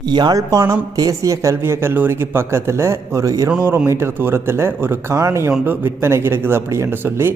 யாழ்ப்பாணம் தேசிய கல்வியக் கல்லூரிக்கு பக்கத்தில் ஒரு இருநூறு மீட்டர் தூரத்தில் ஒரு காணி ஒன்று விற்பனைக்கு இருக்குது அப்படி என்று சொல்லி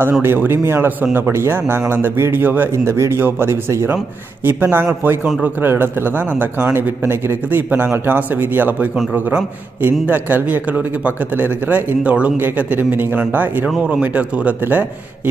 அதனுடைய உரிமையாளர் சொன்னபடியாக நாங்கள் அந்த வீடியோவை இந்த வீடியோவை பதிவு செய்கிறோம். இப்போ நாங்கள் போய்கொண்டிருக்கிற இடத்துல தான் அந்த காணி விற்பனைக்கு இருக்குது. இப்போ நாங்கள் டாச வீதியால் போய்க்கொண்டிருக்கிறோம் இந்த கல்வியக் கல்லூரிக்கு பக்கத்தில் இருக்கிற இந்த ஒழுங்கேக்க திரும்பினீங்களா இருநூறு மீட்டர் தூரத்தில்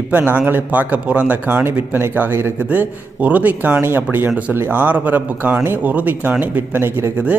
இப்போ நாங்களே பார்க்க போகிற அந்த காணி விற்பனைக்காக இருக்குது. உறுதி காணி அப்படி என்று சொல்லி ஆறுபரப்பு காணி உறுதி காணி விற்பனை விற்பனைக்கு இருக்குது.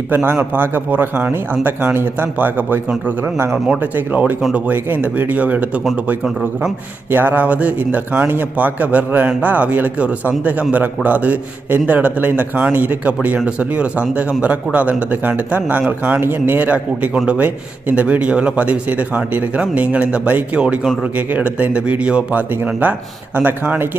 இப்போ நாங்கள் பார்க்க போகிற காணி அந்த காணியை தான் பார்க்க போய் கொண்டிருக்கிறோம் நாங்கள் மோட்டார் சைக்கிள் ஓடிக்கொண்டு போய்க்க இந்த வீடியோவை எடுத்துக்கொண்டு போய் கொண்டிருக்கிறோம் யாராவது இந்த காணியை பார்க்க வர்றேன்டா அவைகளுக்கு ஒரு சந்தேகம் வரக்கூடாது. எந்த இடத்துல இந்த காணி இருக்கு அப்படி என்று சொல்லி ஒரு சந்தேகம் வரக்கூடாதுன்றதுக்காண்டி தான் நாங்கள் காணியை நேராக கூட்டி கொண்டு போய் இந்த வீடியோவில் பதிவு செய்து காட்டியிருக்கிறோம். நீங்கள் இந்த பைக்கை ஓடிக்கொண்டிருக்க எடுத்த இந்த வீடியோவை பார்த்தீங்கன்னா அந்த காணிக்கு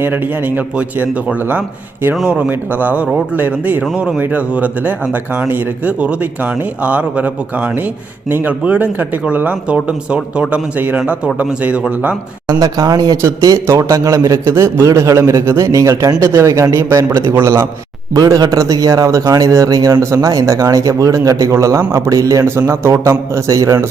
நேரடியாக நீங்கள் போய் சேர்ந்து கொள்ளலாம். இருநூறு மீட்டர் அதாவது ரோட்டில் இருந்து இருநூறு மீட்டர் தூரத்தில் அந்த காணி இருக்குது உறுதி காணி ஆறு பரப்பு காணி. நீங்கள் வீடும் கட்டிக்கொள்ளலாம் தோட்டம் சோ தோட்டமும் செய்கிறேன்டா தோட்டமும் செய்து கொள்ளலாம். அந்த காணியை சுற்றி தோட்டங்களும் இருக்குது வீடுகளும் இருக்குது. நீங்கள் ரெண்டு தேவைக்காண்டியும் பயன்படுத்தி கொள்ளலாம். வீடு கட்டுறதுக்கு யாராவது காணி தேடுறீங்கன்னு சொன்னால் இந்த காணிக்கை வீடும் கட்டி கொள்ளலாம். அப்படி இல்லைன்னு சொன்னால் தோட்டம் செய்கிறேன்னு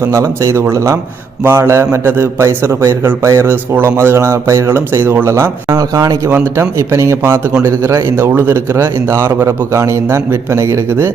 சொன்னாலும் செய்து கொள்ளலாம். வாழை மற்றது பைசறு பயிர்கள் பயிறு சோளம் அதுகளான பயிர்களும் செய்து கொள்ளலாம். நாங்கள் காணிக்கு வந்துட்டோம். இப்போ நீங்கள் பார்த்து கொண்டிருக்கிற இந்த உழுது இருக்கிற இந்த ஆறுபரப்பு காணியும் தான் விற்பனை இருக்குது.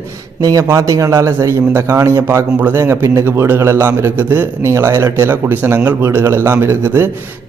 நீங்கள் பார்த்தீங்கன்னாலே சரியும் இந்த காணியை பார்க்கும் பொழுது எங்கள் பின்னுக்கு வீடுகள் எல்லாம் இருக்குது. நீங்கள் அயலட்டையில் குடிசனங்கள் வீடுகள் எல்லாம் இருக்குது.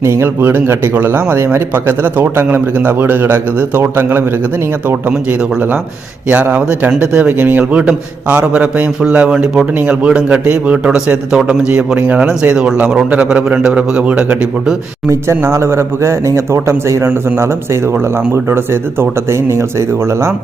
நீங்கள் வீடும் கட்டிக்கொள்ளலாம் அதே மாதிரி பக்கத்தில் தோட்டங்களும் இருக்குது. இந்த வீடு கிடக்குது தோட்டங்களும் இருக்குது. நீங்கள் தோட்டமும் செய்து கொள்ளலாம். யாராவது ரெண்டு தேவைக்கு நீங்கள் வீட்டும் ஆறு பிறப்பையும் ஃபுல்லாக வேண்டி போட்டு நீங்கள் வீடும் கட்டி வீட்டோட சேர்த்து தோட்டமும் செய்ய போகிறீங்கனாலும் செய்து கொள்ளலாம். ரெண்டரை பிறப்பு ரெண்டு பிறப்புக்கு வீடை கட்டி போட்டு மிச்சம் நாலு பிறப்புக்கு நீங்கள் தோட்டம் செய்கிறேன்னு சொன்னாலும் செய்து கொள்ளலாம். வீட்டோட சேர்த்து தோட்டத்தையும் நீங்கள் செய்து கொள்ளலாம்.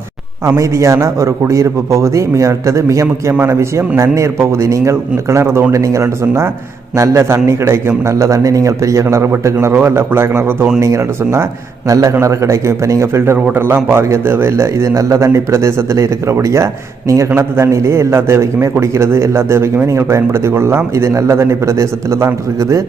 அமைதியான ஒரு குடியிருப்பு பகுதி மிக அடுத்தது மிக முக்கியமான விஷயம் நன்னீர் பகுதி. நீங்கள் கிணறு தோண்டி நீங்கள் என்று சொன்னால் நல்ல தண்ணி கிடைக்கும். நல்ல தண்ணி நீங்கள் பெரிய கிணறு வெட்டு கிணறோ இல்லை குழாய் கிணறோ தோண்டினீங்க என்று சொன்னால் நல்ல கிணறு கிடைக்கும். இப்போ நீங்கள் ஃபில்டர் வாட்டர்லாம் பாவிக்க தேவையில்லை. இது நல்ல தண்ணி பிரதேசத்தில் இருக்கிறபடியாக நீங்கள் கிணத்து தண்ணியிலேயே எல்லா தேவைக்குமே குடிக்கிறது எல்லா தேவைக்குமே நீங்கள் பயன்படுத்தி கொள்ளலாம். இது நல்ல தண்ணி பிரதேசத்தில் தான் இருக்குது.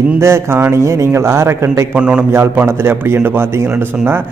இந்த காணியை நீங்கள் ஆரை கண்டெக்ட் பண்ணணும் யாழ்ப்பாணத்தில் அப்படி என்று பார்த்தீங்கன்னு சொன்னால்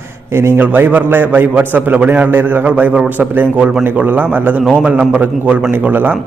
நீங்கள் வைபரில் வை வாட்ஸ்அப்பில் வெளிநாட்டில் இருக்கிறார்கள் வைபர் வாட்ஸ்அப்லேயும் கால் பண்ணி கொள்ளலாம் அல்லது நோமல் நம்பருக்கும் கால் பண்ணி கொள்ளலாம்.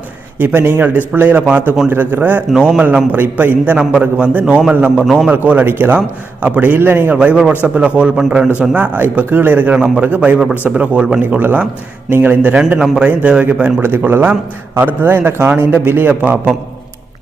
இப்போ நீங்கள் டிஸ்பிளேயில் பார்த்து கொண்டிருக்கிற நோமல் நம்பர் இப்போ இந்த நம்பருக்கு வந்து நோமல் நம்பர் நோமல் கோல் அடிக்கலாம். அப்படி இல்லை நீங்கள் வைபர் வாட்ஸ்அப்பில் ஹோல் பண்ணுறேன்னு சொன்னால் இப்போ கீழே இருக்கிற நம்பருக்கு வைபர் வாட்ஸ்அப்பில் ஹோல் பண்ணி கொள்ளலாம். நீங்கள் இந்த ரெண்டு நம்பரையும் தேவைக்கு பயன்படுத்தி கொள்ளலாம். அடுத்ததான் இந்த காணின்ற விலையை பார்ப்போம்.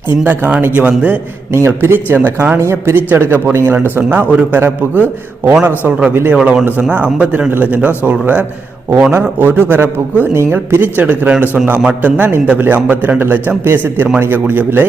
இந்த காணிக்கு வந்து நீங்கள் பிரித்து அந்த காணியை பிரித்து எடுக்க போகிறீங்களன்னு சொன்னால் ஒரு பிறப்புக்கு ஓனர் சொல்கிற விலை எவ்வளோன்னு சொன்னால் ஐம்பத்தி ரெண்டு லட்சம் ரூபா சொல்கிறார் ஓனர் ஒரு பிறப்புக்கு நீங்கள் பிரிச்செடுக்கிறேன்னு சொன்னால் மட்டும்தான் இந்த விலை ஐம்பத்தி ரெண்டு லட்சம் பேசி தீர்மானிக்கக்கூடிய விலை.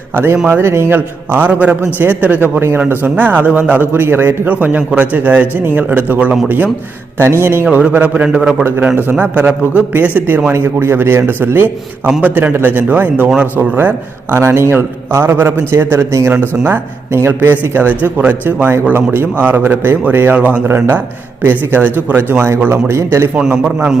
அதே மாதிரி நீங்கள் ஆறு பிறப்பும் சேர்த்து எடுக்க போகிறீங்கன்னு சொன்னால் அது வந்து அதுக்குரிய ரேட்டுகள் கொஞ்சம் குறைச்சி கழிச்சு நீங்கள் எடுத்துக்கொள்ள முடியும். தனியே நீங்கள் ஒரு பிறப்பு ரெண்டு பிறப்பு எடுக்கிறேன்னு சொன்னால் பிறப்புக்கு பேசி தீர்மானிக்கக்கூடிய விலை என்று சொல்லி ஐம்பத்தி ரெண்டு லட்சம் ரூபா இந்த ஓனர் சொல்கிறார் ஆனால் நீங்கள் ஆறு பிறப்பும் சேர்த்து எடுத்தீங்கன்னு சொன்னால் நீங்கள் பேசி கதைச்சு குறைச்சி வாங்கிக்கொள்ள முடியும். ஆறு பிறப்பையும் ஒரே ஆள் வாங்குறேன்டா. பேசி கதைச்சு குறைச்சி வாங்கிக்கொள்ள முடியும். Telephone number. நான்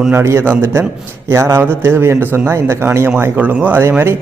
முன்னாடியே தந்துட்டேன். யாராவது தேவை என்று சொன்னால் இந்த காணியம் வாங்கிக்கொள்ளுங்க. அதே மாதிரி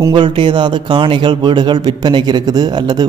உங்கள்கிட்ட ஏதாவது காணிகள் வீடுகள் விற்பனைக்கு இருக்குது அல்லது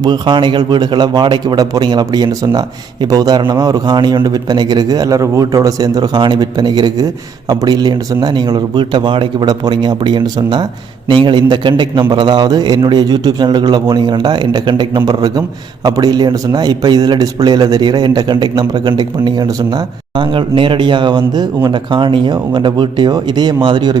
காணிகள் வீடுகளை வாடகைக்கு விட போகிறீங்களா அப்படின்னு சொன்னால் இப்போ உதாரணமாக ஒரு காணி ஒன்று விற்பனைக்கு இருக்குது அல்ல ஒரு வீட்டோட சேர்ந்து ஒரு காணி விற்பனைக்கு இருக்குது அப்படி இல்லைன்னு சொன்னால் நீங்கள் ஒரு வீட்டை வாடகைக்கு விட போகிறீங்க அப்படின்னு சொன்னால் நீங்கள் இந்த கண்டெக்ட் நம்பர் அதாவது என்னுடைய யூடியூப் சேனலுக்குள்ளே போனீங்கன்னா என் கண்டெக்ட் நம்பர் இருக்கும். அப்படி இல்லைன்னு சொன்னால் இப்போ இதில் டிஸ்பிளேயில் தெரிகிற என் கண்டெக்ட் நம்பரை கண்டெக்ட் பண்ணீங்கன்னு சொன்னால் நாங்கள் நேரடியாக வந்து உங்களோட காணியோ உங்களோட வீட்டையோ இதே மாதிரி ஒரு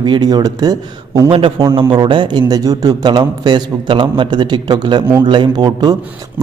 வீடியோ எடுத்து உங்களோட ஃபோன் நம்பரோட இந்த யூடியூப் தளம் ஃபேஸ்புக் தளம் மற்றது டிக்டாக்கில் மூணுலையும் போட்டு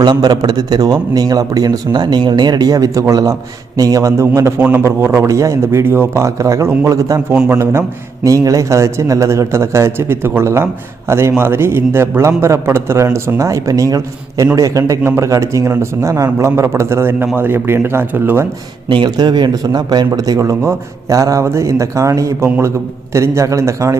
விளம்பரப்படுத்தி தருவோம். நீங்கள் அப்படி என்று சொன்னால் நீங்கள் நேரடியாக விற்று கொள்ளலாம். நீங்கள் வந்து உங்களோட ஃபோன் நம்பர் போடுறபடியாக இந்த வீடியோவை பார்க்குறார்கள். உங்களுக்கு தான் ஃபோன் பண்ணுவினோம். நீங்களே கதைச்சு நல்லது கெட்டதை கதைச்சு விற்று கொள்ளலாம். அதே மாதிரி இந்த விளம்பரப்படுத்துகிறேன்னு சொன்னால் இப்போ நீங்கள் என்னுடைய கண்டெக்ட் நம்பருக்கு அடிச்சிங்கன்னு சொன்னால் நான் விளம்பரப்படுத்துறது என்ன மாதிரி அப்படின்னு நான் சொல்லுவேன். நீங்கள் தேவை என்று சொன்னால் பயன்படுத்தி கொள்ளுங்க. யாராவது இந்த காணி இப்போ உங்களுக்கு தெரிஞ்சாக்கள் இந்த காணி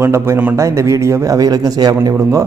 வேண்ட போயிடமெண்டா இந்த வீடியோவை அவைகளுக்கும் ஷேர் பண்ணி விடுங்க.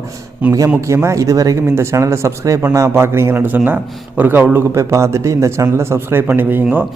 மிக முக்கியமாக இதுவரைக்கும் இந்த சேனலை சப்ஸ்கிரைப் பண்ண பார்க்குறீங்களான்னு சொன்னால் ஒருக்கா உள்ளுக்கு போய் பார்த்துட்டு இந்த சேனலை சப்ஸ்கிரைப் பண்ணி வைங்க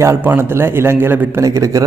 யாழ்ப்பாணத்தில் இலங்கையில் விற்பனைக்கு இருக்கிற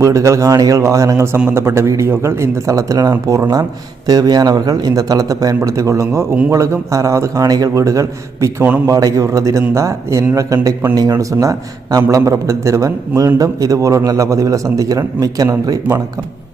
வீடுகள் காணிகள் வாகனங்கள் சம்பந்தப்பட்ட வீடியோக்கள் இந்த தளத்தில் நான் போடுறேன். தேவையானவர்கள் இந்த தளத்தை பயன்படுத்தி கொள்ளுங்க. உங்களுக்கும் யாராவது காணிகள் வீடுகள் விற்கணும் வாடகை விடுறது இருந்தால் என்ன கண்டெக்ட் பண்ணீங்கன்னு சொன்னால் நான் விளம்பரப்படுத்தி தருவேன். மீண்டும் இதுபோல் ஒரு நல்ல பதிவில் சந்திக்கிறேன். மிக்க நன்றி. வணக்கம்.